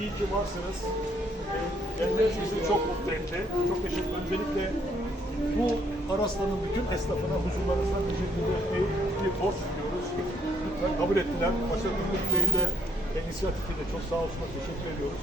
İyi ki varsınız. Geldiğiniz bizi çok mutlu etti. Çok teşekkür. Öncelikle bu Araslan'ın bütün esnafına huzurlarınızdan teşekkür etmeyi bir borç duyuyoruz. Lütfen kabul ettiler. Ümit Bey'in de inisiyatifiyle çok sağ olsunlar. Teşekkür ediyoruz.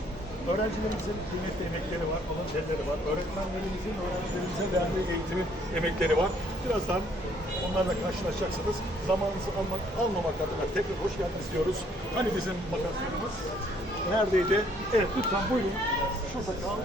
Öğrencilerimizin kıymetli emekleri var, alın terleri var. Öğretmenlerimizin, öğrencilerimize verdiği eğitimin emekleri var. Birazdan onlarla karşılaşacaksınız. Zamanınızı almak, almamak adına tekrar hoş geldiniz diyoruz. Hani bizim makaslarımız neredeydi? Evet lütfen buyurun. Şurada kal.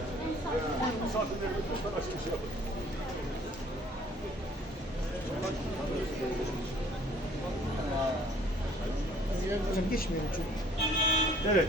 Buyurun misafirlerimiz lütfen açılış yapın. Hocam geçmiyorum çünkü. Evet.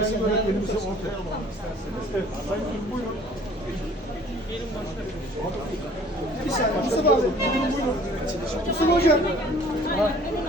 Bizim öğretmenimizi ortaya alalım isterseniz. Evet. Sayın buyurun. Bir saniye Mustafa abi. Mustafa hocam.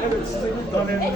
Evet size bir tane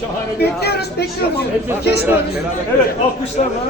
şahane. Bekliyoruz, bekliyoruz. Kesmiyoruz. Evet alkışlarla.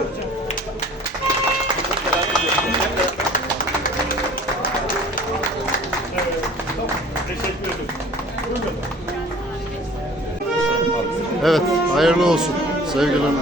Evet, hayırlı olsun sevgili müdürüm.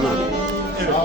Evet,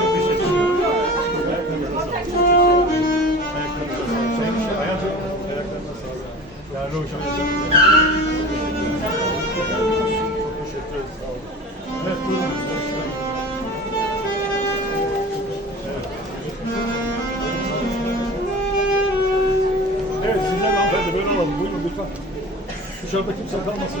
alalım. Buyurun lütfen. Dışarıda kimse kalmasın.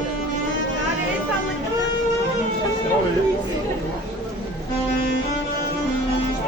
Orayı.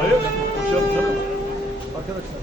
Hayır, hocam canım. Arkadaşlar.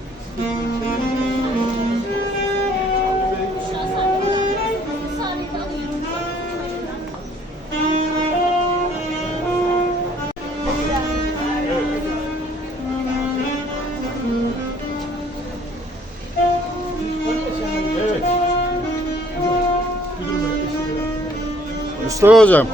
Mustafa Hocam,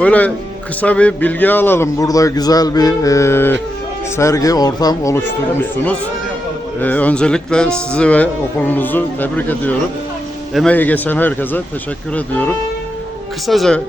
böyle kısa bir bilgi alalım. Burada güzel bir e, sergi ortam oluşturmuşsunuz. E, öncelikle sizi ve okulunuzu tebrik ediyorum. Emeği geçen herkese teşekkür ediyorum. Kısaca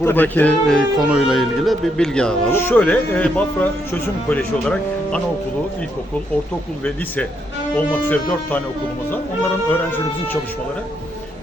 buradaki e, konuyla ilgili bir bilgi alalım. Şöyle, e, Bafra Çözüm Koleji olarak anaokulu, ilkokul, ortaokul ve lise olmak üzere dört tane okulumuz var. Onların öğrencilerimizin çalışmaları,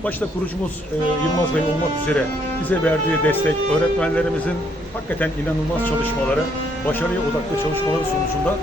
başta kurucumuz e, Yılmaz Bey olmak üzere bize verdiği destek, öğretmenlerimizin hakikaten inanılmaz çalışmaları, başarıya odaklı çalışmaları sonucunda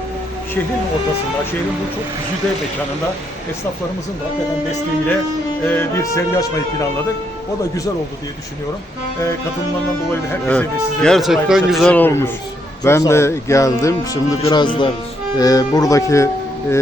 şehrin ortasında, şehrin bu çok güzide mekanında esnaflarımızın da hakikaten desteğiyle e, bir seri açmayı planladık. O da güzel oldu diye düşünüyorum. E, katılımlarından dolayı da herkese Evet, de ayrıca gerçekten güzel olmuş. Çok Ben de geldim. Şimdi biraz da e, buradaki e,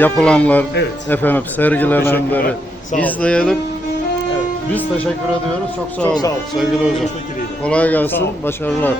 yapılanlar, Evet. efendim sergilenenleri izleyelim. Biz teşekkür ediyoruz. Çok sağ olun. Çok sağ olun. Sevgili hocam. Görüşmek dileğiyle. Kolay Sağ gelsin. Başarılar.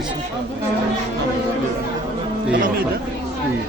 İyisin. İyi bakalım. İyi.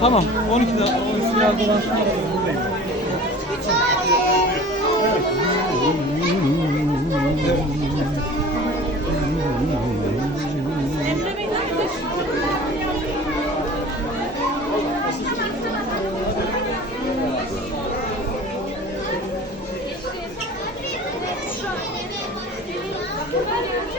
Tamam, 12 lira, 12 lira dolar.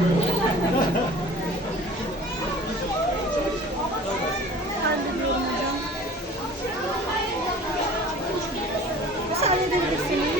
Buradayım. Müsaade edebilirsiniz.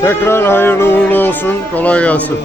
Tekrar hayırlı uğurlu olsun. Kolay gelsin.